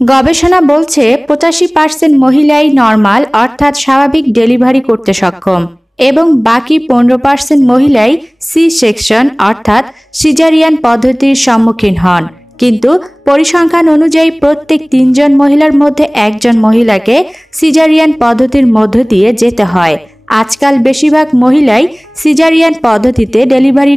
গবেষণা বলছে পঁচাশি পার্সেন্ট মহিলাই নর্মাল, অর্থাৎ স্বাভাবিক ডেলিভারি করতে সক্ষম। এবং বাকি পনেরো পার্সেন্ট মহিলাই সি সেকশন অর্থাৎ সিজারিয়ান পদ্ধতির সম্মুখীন হন। কিন্তু পরিসংখ্যান অনুযায়ী প্রত্যেক তিনজন মহিলার মধ্যে একজন মহিলাকে সিজারিয়ান পদ্ধতির মধ্য দিয়ে যেতে হয়। আজকাল বেশিরভাগ মহিলাই সিজারিয়ান পদ্ধতিতে ডেলিভারি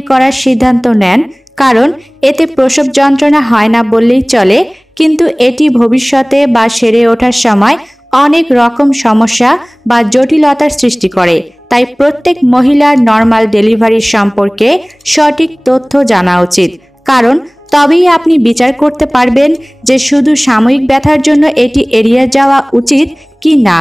করার সিদ্ধান্ত নেন, কারণ এতে প্রসব যন্ত্রণা হয় না বললেই চলে কিন্তু এটি ভবিষ্যতে বা সেরে ওঠার সময় অনেক রকম সমস্যা বা জটিলতার সৃষ্টি করে। তাই প্রত্যেক মহিলার নর্মাল ডেলিভারি সম্পর্কে সঠিক তথ্য জানা উচিত। কারণ তবেই আপনি বিচার করতে পারবেন যে শুধু সাময়িক ব্যথার জন্য এটি এড়িয়ে যাওয়া উচিত কি না।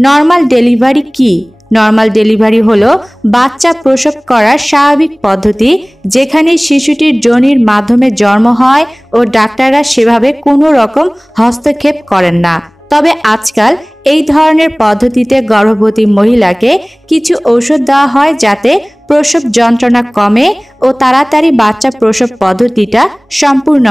নর্মাল ডেলিভারি কি? নর্মাল ডেলিভারি হলো বাচ্চা প্রসব করার স্বাভাবিক পদ্ধতি, যেখানে শিশুটির জনির মাধ্যমে জন্ম হয় ও ডাক্তাররা সেভাবে কোনো রকম হস্তক্ষেপ করেন না। তবে আজকাল এই ধরনের পদ্ধতিতে গর্ভবতী মহিলাকে কিছু ঔষধ দেওয়া হয় যাতে প্রসব যন্ত্রণা কমে ও তাড়াতাড়ি বাচ্চা প্রসব পদ্ধতিটা সম্পূর্ণ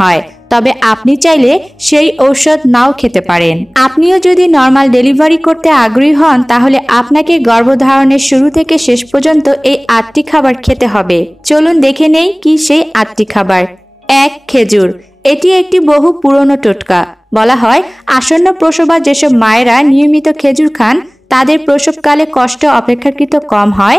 হয়। তবে আপনি চাইলে সেই ঔষধ নাও খেতে পারেন। আপনিও যদি নর্মাল ডেলিভারি করতে আগ্রহী হন, তাহলে আপনাকে গর্ভধারণের শুরু থেকে শেষ পর্যন্ত এই আটটি খাবার খেতে হবে। চলুন দেখে নেই কি সেই আটটি খাবার। এক, খেজুর। এটি একটি বহু পুরনো টোটকা। বলা হয়, আসন্ন প্রসবা যেসব মায়েরা নিয়মিত খেজুর খান তাদের প্রসবকালে কষ্ট অপেক্ষাকৃত কম হয়।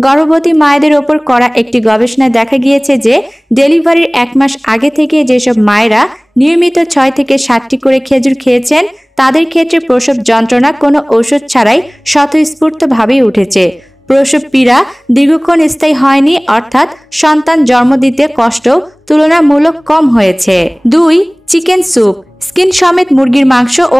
গর্ভবতী মায়েদের ওপর করা একটি গবেষণায় দেখা গিয়েছে যে, ডেলিভারির এক মাস আগে থেকে যেসব মায়েরা নিয়মিত ছয় থেকে সাতটি করে খেজুর খেয়েছেন, তাদের ক্ষেত্রে প্রসব যন্ত্রণা কোনো ওষুধ ছাড়াই স্বতঃস্ফূর্তভাবেই উঠেছে। প্রসব পীড়া দীর্ঘক্ষণ স্থায়ী হয়নি, অর্থাৎ সন্তান জন্ম দিতে কষ্ট তুলনামূলক কম হয়েছে। দুই, চিকেন স্যুপ। স্কিন সমেত মুরগির মাংস ও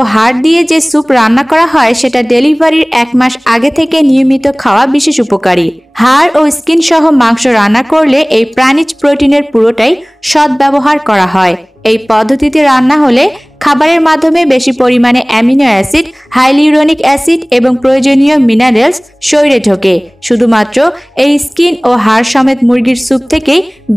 হাড় দিয়ে যে স্যুপ রান্না করা হয়, সেটা ডেলিভারির এক মাস আগে থেকে নিয়মিত খাওয়া বিশেষ উপকারী। হাড় ও স্কিন সহ মাংস রান্না করলে এই প্রাণীজ প্রোটিনের পুরোটাই সদ্ব্যবহার করা হয়। এই পদ্ধতিতে রান্না হলে খাবারের মাধ্যমে বেশি পরিমাণে অ্যামিনো অ্যাসিড, হাইলিউরোনিক অ্যাসিড এবং প্রয়োজনীয় মিনারেলস শরীরে ঢোকে। শুধুমাত্র এই স্কিন ও হাড় সমেত মুরগির স্যুপ থেকেই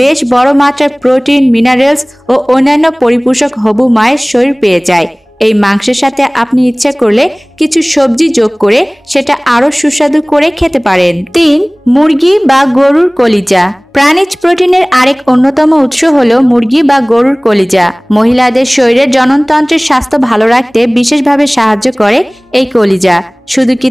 বেশ বড় মাত্রার প্রোটিন, মিনারেলস ও অন্যান্য পরিপোষক হবু মায়ের শরীর পেয়ে যায়। এই মাংসের সাথে আপনি ইচ্ছা করলে কিছু সবজি যোগ করে সেটা আরও সুস্বাদু করে খেতে পারেন। তিন, মুরগি বা গরুর কলিজা। প্রাণীজ প্রোটিনের আরেক অন্যতম উৎস হলো মুরগি বা গরুর কলিজা। মহিলাদের শরীরের জননতন্ত্রের স্বাস্থ্য ভালো রাখতে বিশেষভাবে সাহায্য করে এই কলিজা। শুধু কি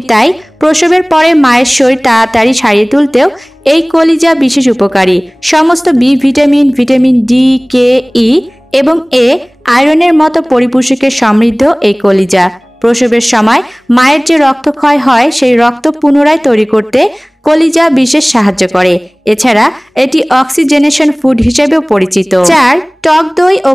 তাই? প্রসবের পরে মায়ের শরীর তাড়াতাড়ি সারিয়ে তুলতেও এই কলিজা বিশেষ উপকারী। সমস্ত B vitamin vitamin D, K, E এবং এ আয়রনের মতো পরিপোষকের সমৃদ্ধ এই কলিজা। প্রসবের সময় মায়ের যে রক্তক্ষয় হয়, সেই রক্ত পুনরায় তৈরি করতে কলিজা বিশেষ সাহায্য করে। এছাড়া এটি অক্সিজেনেশন ফুড হিসেবেও পরিচিত। চার, টক দই ও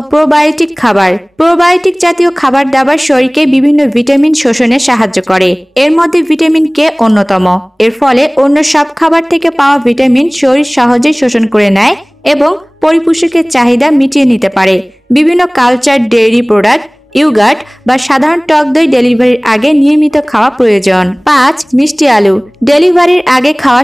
প্রোবায়োটিক খাবার। প্রোবায়োটিক জাতীয় খাবার দাবার শরীরকে বিভিন্ন ভিটামিন শোষণে সাহায্য করে। এর মধ্যে ভিটামিন কে অন্যতম। এর ফলে অন্য সব খাবার থেকে পাওয়া ভিটামিন শরীর সহজেই শোষণ করে নেয় এবং পরিপোষকের চাহিদা মিটিয়ে নিতে পারে। বিভিন্ন কালচার ডেয়ারি প্রোডাক্ট ইউগাট বা সাধারণ টক দই ডেলিভারির আগে নিয়মিত খাওয়া প্রয়োজন। পাঁচ, মিষ্টি আলু। ডেলিভারির আগে খাওয়া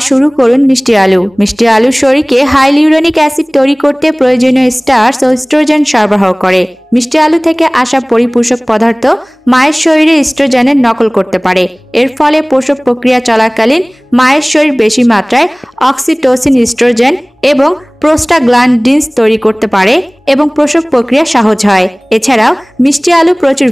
শুরু করুন মিষ্টি আলু। মিষ্টি আলু শরীরকে হাইলিউরনিক অ্যাসিড তৈরি করতে প্রয়োজনীয় স্টার্স ও স্ট্রোজেন সরবরাহ করে। মিষ্টি আলু থেকে আসা পরিপোষক পদার্থ মায়ের শরীরে স্ট্রোজেনের নকল করতে পারে। এর ফলে পোষক প্রক্রিয়া চলাকালীন মায়ের শরীর বেশি মাত্রায় অক্সিটোসিন স্ট্রোজেন এবং প্রোস্টাগ্লান্ডিন্স তৈরি করতে পারে এবং প্রসব প্রক্রিয়া সহজ হয়। এছাড়াও মিষ্টি আলু প্রচুর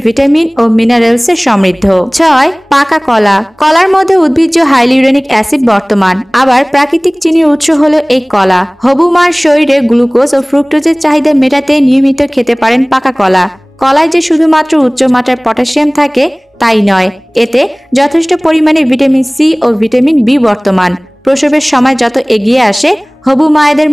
ভিটামিন ও মিনারেলসে সমৃদ্ধ। ছয়, পাকা কলা। কলার মধ্যে উদ্ভিজ্জ হাইলিউরেনিক অ্যাসিড বর্তমান। আবার প্রাকৃতিক চিনির উৎস হলো এই কলা। হবু মার শরীরে গ্লুকোজ ও ফ্রুক্টোজের চাহিদা মেটাতে নিয়মিত খেতে পারেন পাকা কলা। কলায় যে শুধুমাত্র উচ্চ মাত্রার পটাশিয়াম থাকে, তাই নয়। এতে যথেষ্ট পরিমাণে ভিটামিন সি ও ভিটামিন বি বর্তমান। প্রসবের সময় যত এগিয়ে আসে, হবু মায়েদের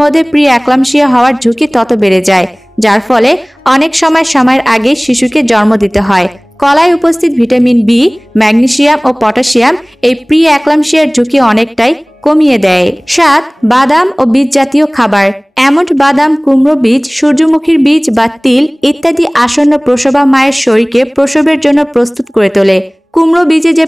মধ্যে প্রি অ্যাক্লামশিয়া হওয়ার ঝুঁকি তত বেড়ে যায়, যার ফলে অনেক সময় সময়ের আগে শিশুকে জন্ম দিতে হয়। কলায় উপস্থিত ভিটামিন বি ম্যাগনেশিয়াম ও পটাশিয়াম এই প্রি অ্যাক্লামশিয়ার ঝুঁকি অনেকটাই কমিয়ে দেয়। সাত, বাদাম ও বীজ জাতীয় খাবার। এমন বাদাম, কুমড়ো বীজ, সূর্যমুখীর বীজ বা তিল ইত্যাদি আসন্ন প্রসবা মায়ের শরীরকে প্রসবের জন্য প্রস্তুত করে তোলে। কুমড়ো বীজে যে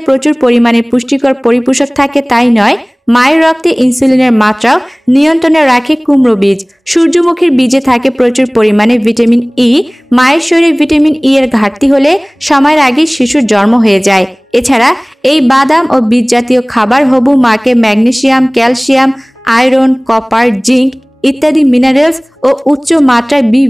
প্রচুর পরিমাণে পুষ্টিকর পরিপোষক থাকে তাই নয়, মায়ের রক্তে ইনসুলিনের মাত্রাও নিয়ন্ত্রণে রাখে কুমড়ো বীজ। সূর্যমুখীর বীজে থাকে প্রচুর পরিমাণে ভিটামিন ই মায়ের শরীরে ভিটামিন ই এর ঘাটতি হলে সময়ের আগে শিশুর জন্ম হয়ে যায়। এছাড়া এই বাদাম ও বীজ জাতীয় খাবার হবু মাকে magnesium, calcium, iron, copper, zinc ইত্যাদি মিনারেলস ও উচ্চ মাত্রায় বি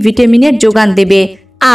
ভিটামিনের যোগান দেবে।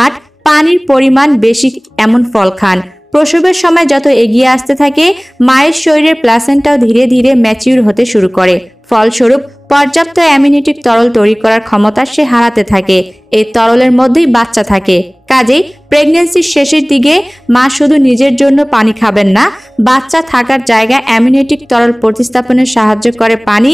আট, পানির পরিমাণ বেশি এমন ফল খান। প্রসবের সময় যত এগিয়ে আসতে থাকে, মায়ের শরীরের প্লাসেন্টাও ধীরে ধীরে ম্যাচিউর হতে শুরু করে। ফলস্বরূপ, পর্যাপ্ত অ্যামিনিটিক তরল তৈরি করার ক্ষমতা সে হারাতে থাকে। এই তরলের মধ্যেই বাচ্চা থাকে। কাজেই প্রেগনেন্সির শেষের দিকে মা শুধু নিজের জন্য পানি খাবেন না, বাচ্চা থাকার জায়গায় অ্যামিনিটিক তরল প্রতিস্থাপনে সাহায্য করে পানি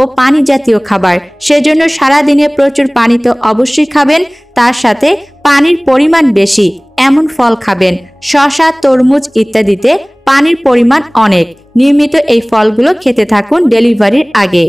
ও পানি জাতীয় খাবার। সেজন্য সারাদিনে প্রচুর পানি তো অবশ্যই খাবেন, তার সাথে পানির পরিমাণ বেশি। এমন ফল খাবেন শশা তরমুজ ইত্যাদিতে পানির পরিমাণ অনেক। নিয়মিত এই ফলগুলো খেতে থাকুন ডেলিভারির আগে।